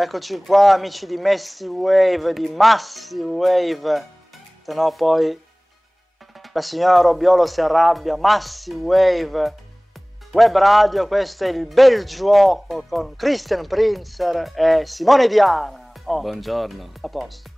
Eccoci qua amici di Messi Wave, di Massive Wave, se no poi la signora Robiolo si arrabbia, Massive Wave, Web Radio, questo è il bel gioco con Christian Prinzer e Simone Diana. Oh, Buongiorno. A posto.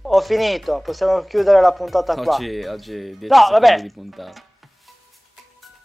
Ho finito, possiamo chiudere la puntata oggi, qua. Oggi 10 no, vabbè. di puntata.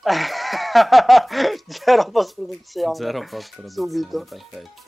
Zero post produzione. Zero post produzione. Subito. Perfetto.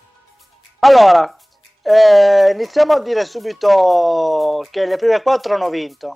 Allora, eh, iniziamo a dire subito che le prime quattro hanno vinto.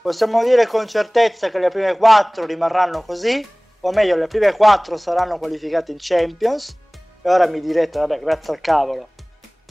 Possiamo dire con certezza che le prime quattro rimarranno così, o meglio, le prime quattro saranno qualificate in Champions. E ora mi direte, vabbè, grazie al cavolo,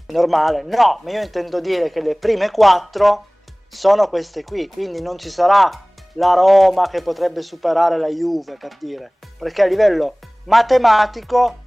normale. No, ma io intendo dire che le prime quattro sono queste qui, quindi non ci sarà la Roma che potrebbe superare la Juve, per dire, perché a livello matematico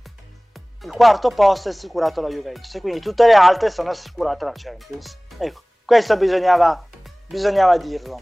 il quarto posto è assicurato alla Juventus e quindi tutte le altre sono assicurate alla Champions. Ecco, questo bisognava, bisognava dirlo.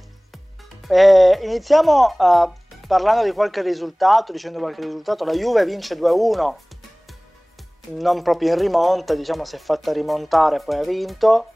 Eh, iniziamo uh, parlando di qualche risultato, dicendo qualche risultato. La Juve vince 2-1, non proprio in rimonta, diciamo si è fatta rimontare, poi ha vinto.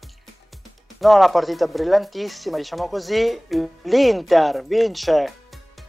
Non una partita brillantissima, diciamo così. L'Inter vince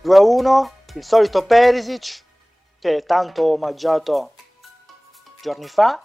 2-1, il solito Perisic, che è tanto omaggiato giorni fa.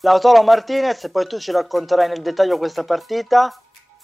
Lautaro Martinez, poi tu ci racconterai nel dettaglio questa partita.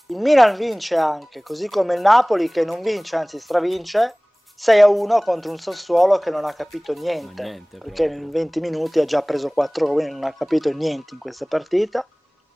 Il Milan vince anche, così come il Napoli che non vince, anzi stravince, 6 a 1 contro un Sassuolo che non ha capito niente, niente perché in 20 minuti ha già preso 4 quindi non ha capito niente in questa partita.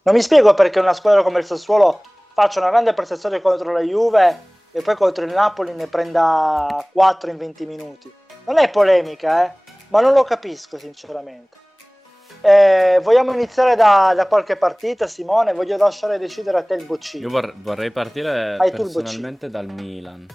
Non mi spiego perché una squadra come il Sassuolo faccia una grande prestazione contro la Juve e poi contro il Napoli ne prenda 4 in 20 minuti. Non è polemica, eh, ma non lo capisco sinceramente. Eh, vogliamo iniziare da, da, qualche partita, Simone? Voglio lasciare decidere a te il boccino. Io vor- vorrei partire Hai personalmente dal Milan.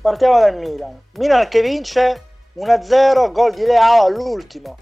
Partiamo dal Milan. Milan che vince 1-0, gol di Leao all'ultimo.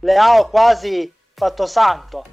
Leao quasi fatto santo.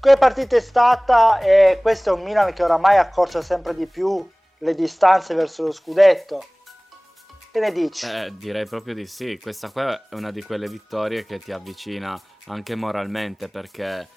Che partita è stata? E questo è un Milan che oramai accorcia sempre di più le distanze verso lo scudetto che ne dici? Eh, direi proprio di sì. Questa qua è una di quelle vittorie che ti avvicina anche moralmente perché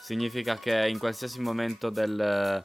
significa che in qualsiasi momento del,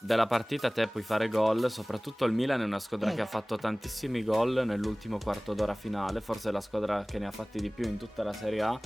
della partita te puoi fare gol. Soprattutto il Milan è una squadra mm. che ha fatto tantissimi gol nell'ultimo quarto d'ora finale, forse è la squadra che ne ha fatti di più in tutta la Serie A.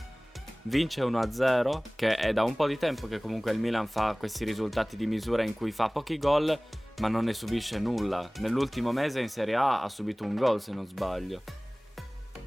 Vince 1-0, che è da un po' di tempo che comunque il Milan fa questi risultati di misura in cui fa pochi gol ma non ne subisce nulla. Nell'ultimo mese in Serie A ha subito un gol se non sbaglio.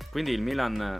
Quindi il Milan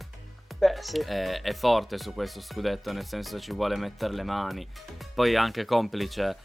Beh, sì. è, è, forte su questo scudetto, nel senso ci vuole mettere le mani. Poi anche complice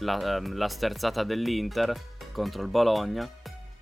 la, ehm, la sterzata dell'Inter contro il Bologna,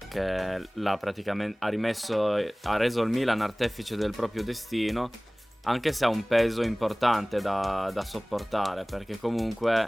che ha, rimesso, ha reso il Milan artefice del proprio destino, anche se ha un peso importante da, da sopportare, perché comunque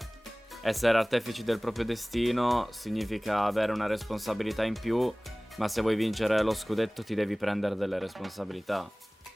essere artefici del proprio destino significa avere una responsabilità in più, ma se vuoi vincere lo scudetto ti devi prendere delle responsabilità.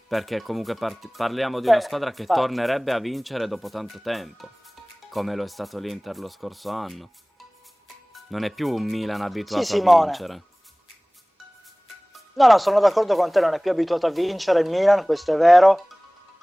Perché comunque part- parliamo di una squadra che tornerebbe a vincere dopo tanto tempo, come lo è stato l'Inter lo scorso anno. Non è più un Milan abituato sì, a vincere. No, no, sono d'accordo con te, non è più abituato a vincere il Milan, questo è vero,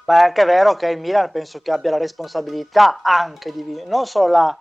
ma è anche vero che il Milan penso che abbia la responsabilità anche di vincere, non solo la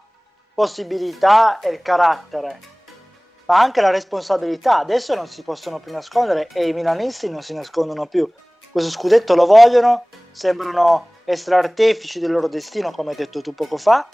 possibilità e il carattere, ma anche la responsabilità. Adesso non si possono più nascondere e i milanisti non si nascondono più. Questo scudetto lo vogliono, sembrano essere artefici del loro destino, come hai detto tu poco fa.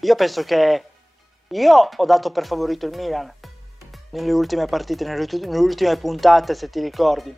Io penso che io ho dato per favorito il Milan nelle ultime partite, nelle, nelle ultime puntate, se ti ricordi.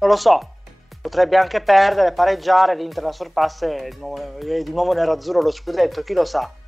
Non lo so, potrebbe anche perdere, pareggiare, l'Inter la sorpassa e di nuovo, e di nuovo nerazzurro lo scudetto, chi lo sa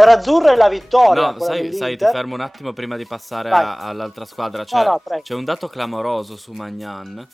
Nerazzurra e la vittoria. No, sai, sai, ti fermo un attimo prima di passare a, all'altra squadra. Cioè, no, no, c'è un dato clamoroso su Magnan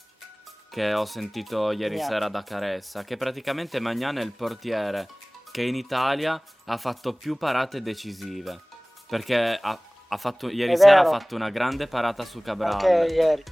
che ho sentito ieri yeah. sera da Caressa, che praticamente Magnan è il portiere che in Italia ha fatto più parate decisive. Perché ha, ha fatto, ieri sera ha fatto una grande parata su Cabral. Anche ieri.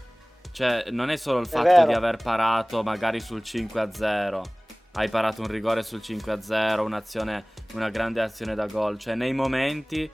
Cioè, non è solo il è fatto vero. di aver parato magari sul 5-0 hai parato un rigore sul 5-0, un'azione, una grande azione da gol. Cioè, nei momenti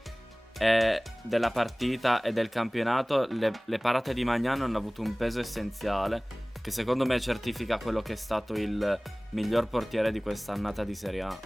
eh, della partita e del campionato, le, le parate di Magnano hanno avuto un peso essenziale. che secondo me certifica quello che è stato il miglior portiere di questa annata di Serie A.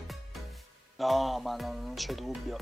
No, ma no, non c'è dubbio.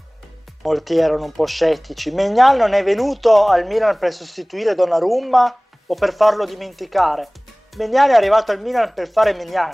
Molti erano un po' scettici. Megnan non è venuto al Milan per sostituire Donnarumma o per farlo dimenticare. Megnan è arrivato al Milan per fare Megnan,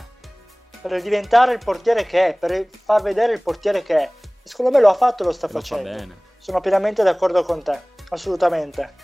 per diventare il portiere che è, per far vedere il portiere che è. E secondo me lo ha fatto e lo sta Lo fa facendo. bene. Sono pienamente d'accordo con te, assolutamente.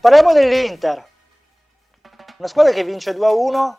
Parliamo dell'Inter. Una squadra che vince 2-1, una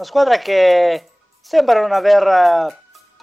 squadra che sembra non aver eh,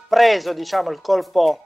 preso, diciamo, il colpo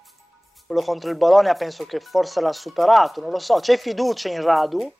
quello contro il Bologna, penso che forse l'ha superato, non lo so. C'è fiducia in Radu,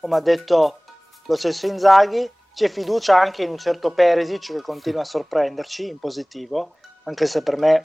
come ha detto lo stesso Inzaghi, c'è fiducia anche in un certo Perisic che continua a sorprenderci in positivo, anche se per me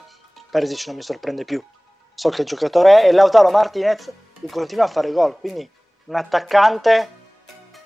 Perisic non mi sorprende più. So che il giocatore è e Lautaro Martinez che continua a fare gol, quindi un attaccante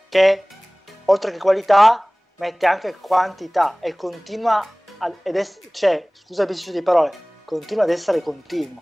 che oltre che qualità mette anche quantità e continua a, ed è, cioè, scusa il bisticcio di parole, continua ad essere continuo.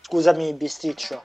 Scusami bisticcio.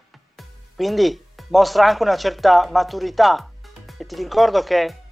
Quindi mostra anche una certa maturità e ti ricordo che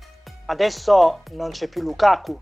adesso non c'è più Lukaku.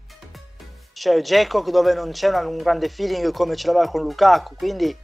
C'è Dzeko dove non c'è una- un grande feeling come ce l'aveva con Lukaku, quindi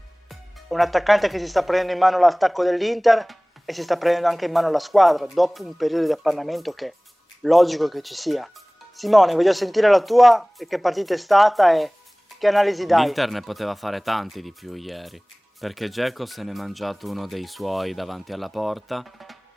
un attaccante che si sta prendendo in mano l'attacco dell'Inter e si sta prendendo anche in mano la squadra dopo un periodo di appannamento che è logico che ci sia. Simone, voglio sentire la tua e che partita è stata e che analisi dai. L'Inter ne poteva fare tanti di più ieri, perché Dzeko se n'è mangiato uno dei suoi davanti alla porta,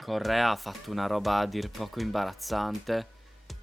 Correa ha fatto una roba a dir poco imbarazzante,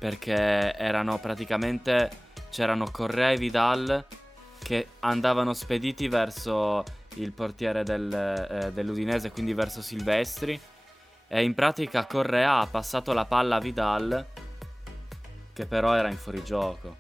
perché erano praticamente, c'erano Correa e Vidal che andavano spediti verso il portiere del, eh, dell'Udinese, quindi verso Silvestri, e in pratica Correa ha passato la palla a Vidal, che però era in fuorigioco.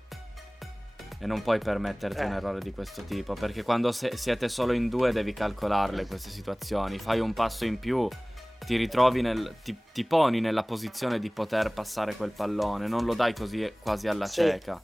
E non puoi permetterti Eh. un errore di questo tipo, perché quando se- siete solo in due devi calcolarle queste situazioni. Fai un passo in più, ti ritrovi nel. ti, ti poni nella posizione di poter passare quel pallone, non lo dai così quasi alla Sì. cieca.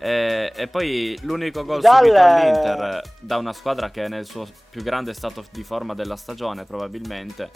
E, e poi l'unico gol Dal- subito all'Inter eh, da una squadra che è nel suo più grande stato di forma della stagione, probabilmente,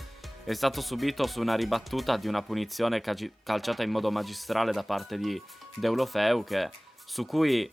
è stato subito su una ribattuta di una punizione cagi- calciata in modo magistrale da parte di Deulofeu, che, su cui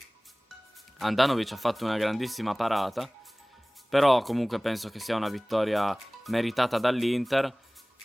Andanovic ha fatto una grandissima parata. Però comunque penso che sia una vittoria meritata dall'Inter,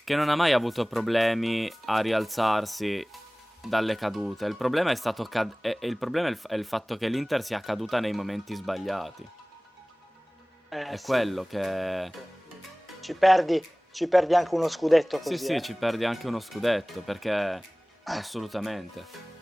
che non ha mai avuto problemi a rialzarsi dalle cadute. Il problema è stato cad- è- il, problema è il, f- è il fatto che l'Inter sia caduta nei momenti sbagliati. Eh, È sì. quello che... Ci perdi, ci perdi anche uno scudetto così. Sì, sì, eh. ci perdi anche uno scudetto, perché assolutamente.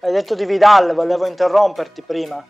Hai detto di Vidal, volevo interromperti prima.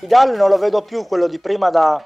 Vidal non lo vedo più quello di prima da,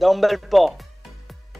da un bel po'.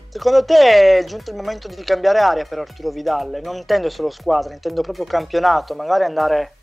Secondo te è giunto il momento di cambiare aria per Arturo Vidal? Non intendo solo squadra, intendo proprio campionato, magari andare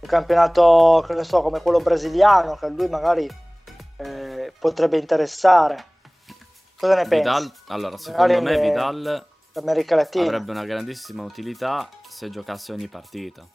un campionato, che ne so, come quello brasiliano, che a lui magari eh, potrebbe interessare. Cosa ne pensi? Vidal, allora, secondo Magari me Vidal avrebbe una grandissima utilità se giocasse ogni partita.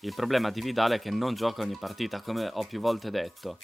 Il problema di Vidal è che non gioca ogni partita, come ho più volte detto.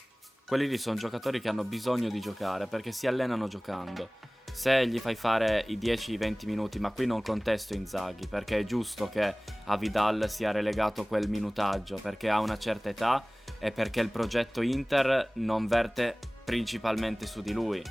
Quelli lì sono giocatori che hanno bisogno di giocare perché si allenano giocando. Se gli fai fare i 10-20 minuti, ma qui non contesto Inzaghi, perché è giusto che a Vidal sia relegato quel minutaggio, perché ha una certa età e perché il progetto Inter non verte principalmente su di lui.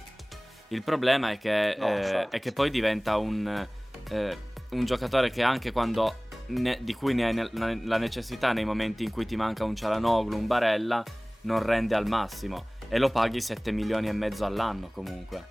Il problema è che, No, eh, è che poi diventa un, eh, un giocatore che anche quando ne- di cui ne hai ne- la necessità nei momenti in cui ti manca un Cialanoglu, un Barella, non rende al massimo e lo paghi 7 milioni e mezzo all'anno comunque.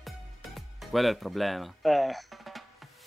Quello è il problema. Eh,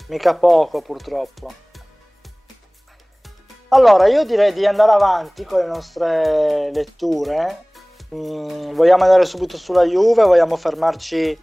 mica poco purtroppo. Allora, io direi di andare avanti con le nostre letture. Mm, vogliamo andare subito sulla Juve? Vogliamo fermarci?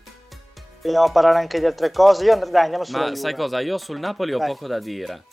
Vogliamo parlare anche di altre cose? Io and- dai, andiamo sulla Ma Juve. sai cosa? Io sul Napoli ho Dai. poco da dire.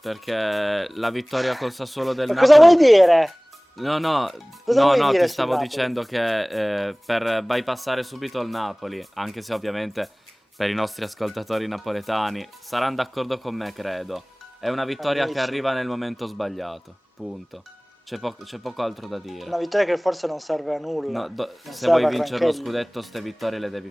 Perché la vittoria col Sassuolo del Ma Napoli... cosa vuoi dire? No, no, no, no, ti stavo dicendo che eh, per bypassare subito il Napoli, anche se ovviamente per i nostri ascoltatori napoletani saranno d'accordo con me, credo. È una vittoria Amici. che arriva nel momento sbagliato, punto. C'è, po- c'è poco altro da dire. Una vittoria che forse non serve a nulla. No, do- se vuoi vincere lo scudetto, ste vittorie le devi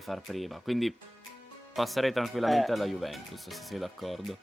far prima. Quindi passerei tranquillamente Eh. alla Juventus, se sei d'accordo.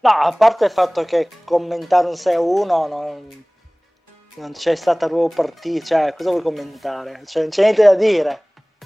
No, a parte il fatto che commentare un 6-1 non, non c'è stata proprio partita, cioè cosa vuoi commentare? Cioè, non c'è niente da dire.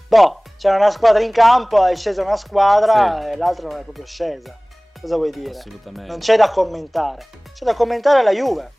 Boh, c'era una squadra in campo, è scesa una squadra sì. e l'altra non è proprio scesa. Cosa vuoi dire? Assolutamente. Non c'è da commentare. C'è da commentare la Juve.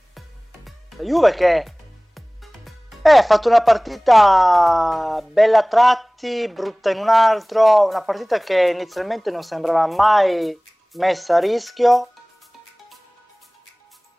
La Juve che eh, ha fatto una partita bella a tratti, brutta in un altro, una partita che inizialmente non sembrava mai messa a rischio,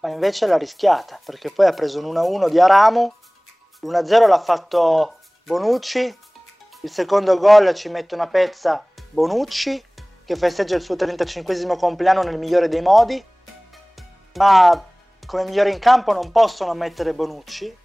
ma invece l'ha rischiata, perché poi ha preso un 1-1 di Aramu, l'1-0 l'ha fatto Bonucci, il secondo gol ci mette una pezza Bonucci, che festeggia il suo 35 compleanno nel migliore dei modi, ma come migliore in campo non possono mettere Bonucci,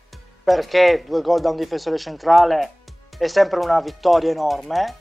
perché due gol da un difensore centrale è sempre una vittoria enorme,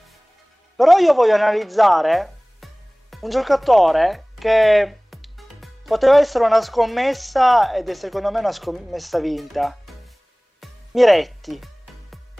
però io voglio analizzare un giocatore che poteva essere una scommessa ed è secondo me una scommessa vinta. Miretti.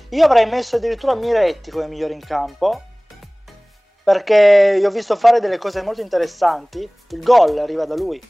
Io avrei messo addirittura Miretti come migliore in campo perché gli ho visto fare delle cose molto interessanti. Il gol arriva da lui,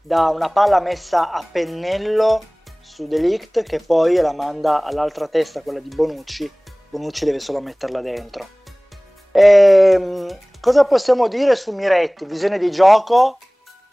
da una palla messa a pennello su Delict che poi la manda all'altra testa, quella di Bonucci. Bonucci deve solo metterla dentro. E, ehm, cosa possiamo dire su Miretti? Visione di gioco,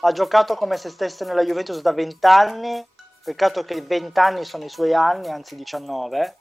ha giocato come se stesse nella Juventus da 20 anni, peccato che 20 anni sono i suoi anni, anzi 19,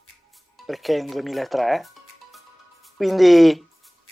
perché è un 2003. Quindi,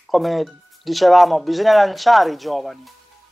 come dicevamo, bisogna lanciare i giovani.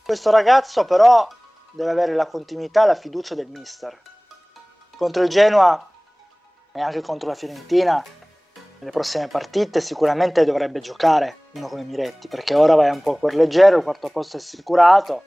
Questo ragazzo però deve avere la continuità e la fiducia del mister. Contro il Genoa e anche contro la Fiorentina, nelle prossime partite sicuramente dovrebbe giocare uno come Miretti, perché ora vai un po' a cuor leggero, il quarto posto è assicurato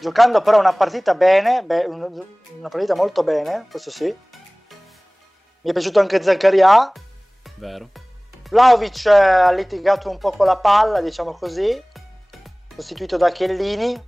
giocando però una partita bene, beh, una partita molto bene, questo sì. Mi è piaciuto anche Zaccaria. Vero. Vlaovic eh, ha litigato un po' con la palla, diciamo così, sostituito da Chiellini,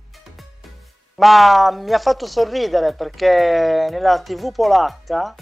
ma mi ha fatto sorridere perché nella TV polacca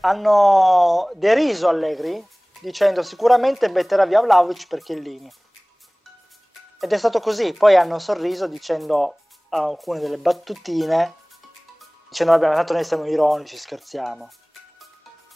hanno deriso Allegri dicendo sicuramente metterà via Vlaovic per Chiellini. Ed è stato così, poi hanno sorriso dicendo alcune delle battutine, dicendo vabbè, tanto noi siamo ironici, scherziamo.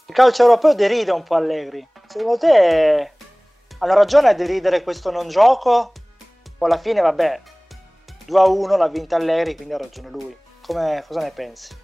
Il calcio europeo deride un po' Allegri. Secondo te hanno ragione a deridere questo non gioco? Poi alla fine, vabbè, 2-1 l'ha vinta Allegri, quindi ha ragione lui. Come, cosa ne pensi?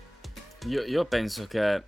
Io, io penso che...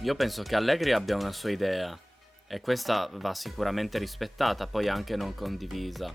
Io penso che Allegri abbia una sua idea e questa va sicuramente rispettata, poi anche non condivisa.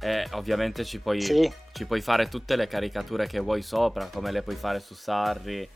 E ovviamente ci puoi, sì. ci puoi fare tutte le caricature che vuoi sopra, come le puoi fare su Sarri,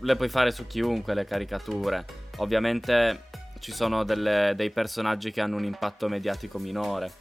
le puoi fare su chiunque le caricature. Ovviamente ci sono delle, dei personaggi che hanno un impatto mediatico minore,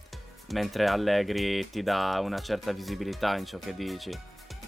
mentre Allegri ti dà una certa visibilità in ciò che dici.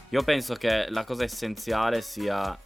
Io penso che la cosa essenziale sia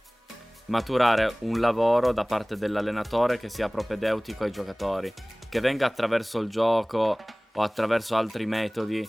maturare un lavoro da parte dell'allenatore che sia propedeutico ai giocatori, che venga attraverso il gioco o attraverso altri metodi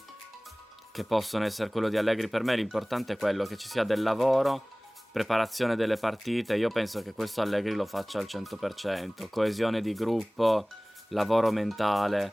che possono essere quello di Allegri. Per me l'importante è quello che ci sia del lavoro, preparazione delle partite. Io penso che questo Allegri lo faccia al 100%, coesione di gruppo, lavoro mentale.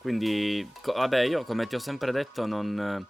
Quindi, vabbè, io come ti ho sempre detto non...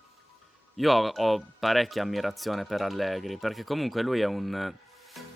Io ho, ho parecchia ammirazione per Allegri, perché comunque lui è un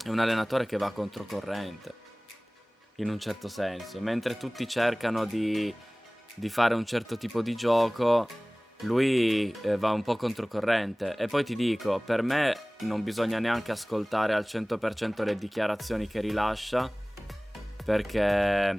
è un allenatore che va controcorrente, in un certo senso. Mentre tutti cercano di, di fare un certo tipo di gioco, lui eh, va un po' controcorrente. E poi ti dico, per me non bisogna neanche ascoltare al 100% le dichiarazioni che rilascia, perché,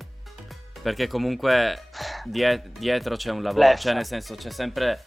perché comunque die- dietro c'è un lavoro, Leffa. cioè nel senso c'è sempre,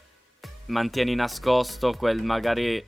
mantieni nascosto quel magari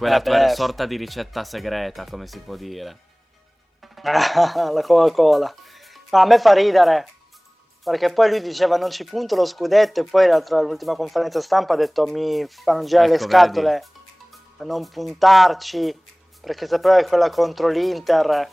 quella eh, tua sorta di ricetta segreta, come si può dire. la Coca-Cola. No, a me fa ridere, perché poi lui diceva non ci punto lo scudetto e poi l'ultima conferenza stampa ha detto mi fanno girare ecco, le scatole vedi. a non puntarci, perché sapeva che quella contro l'Inter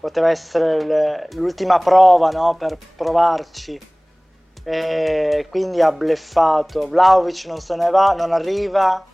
poteva essere l'ultima prova no? per provarci. E quindi ha bleffato. Vlaovic non se ne va, non arriva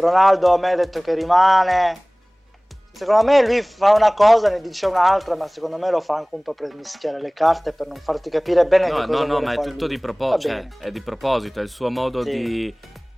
Ronaldo a me ha detto che rimane. Secondo me lui fa una cosa, ne dice un'altra, ma secondo me lo fa anche un po' per mischiare le carte, per non farti capire bene no, No, no, ma è tutto di proposito, cioè, è di proposito, è il suo modo sì. di,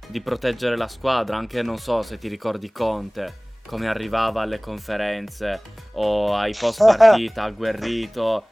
di proteggere la squadra, anche non so se ti ricordi Conte, come arrivava alle conferenze o ai post partita, agguerrito,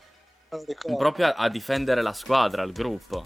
proprio a, a difendere la squadra, il gruppo.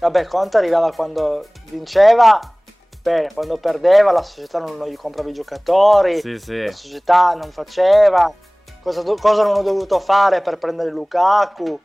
Vabbè, Conte arrivava quando vinceva, bene, quando perdeva la società non, non gli comprava i giocatori, Sì, sì. la società non faceva, cosa, cosa non ho dovuto fare per prendere Lukaku,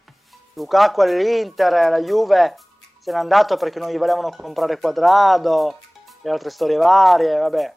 Lukaku all'Inter, la Juve se n'è andato perché non gli volevano comprare Quadrado e altre storie varie, vabbè,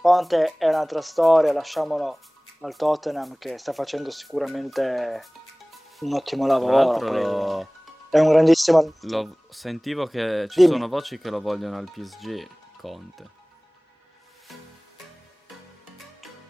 Conte è un'altra storia, lasciamolo al Tottenham che sta facendo sicuramente un ottimo lavoro, è un grandissimo... lo- sentivo che ci Dimmi. sono voci che lo vogliono al PSG, Conte.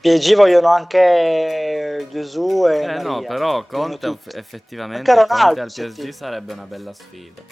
PSG vogliono anche Gesù e Eh Maria. no, però Conte eff- effettivamente Anche Conte al PSG senti. sarebbe una bella sfida.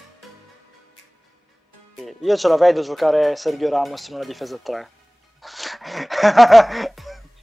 Sì, Io ce la vedo giocare Sergio Ramos in una difesa 3.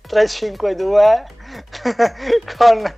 3-5-2 con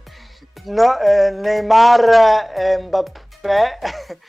no- eh, Neymar e Mbappé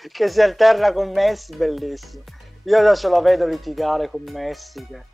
che si alterna con Messi, bellissimo. Io ce la vedo litigare con Messi. Che,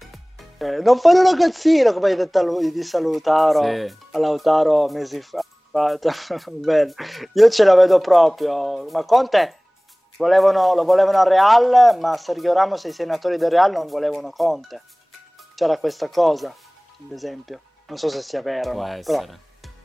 eh, non fare un ragazzino come hai detto a lui di salutaro Sì. a Lautaro mesi fa. Io ce la vedo proprio. Ma Conte volevano, lo volevano al Real, ma Sergio Ramos e i senatori del Real non volevano Conte. C'era questa cosa, ad esempio. Non so se sia vero. Può no, essere. Però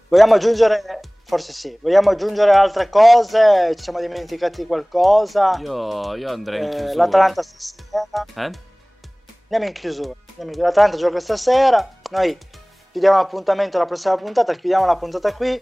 vogliamo aggiungere, forse sì, vogliamo aggiungere altre cose? Ci siamo dimenticati qualcosa? Io, io andrei in Eh, chiusura. L'Atalanta stasera. Eh? Andiamo in chiusura. In- L'Atalanta gioca stasera. Noi chiudiamo l'appuntamento alla prossima puntata. Chiudiamo la puntata qui.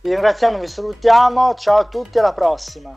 Vi ringraziamo, vi salutiamo. Ciao a tutti, alla prossima.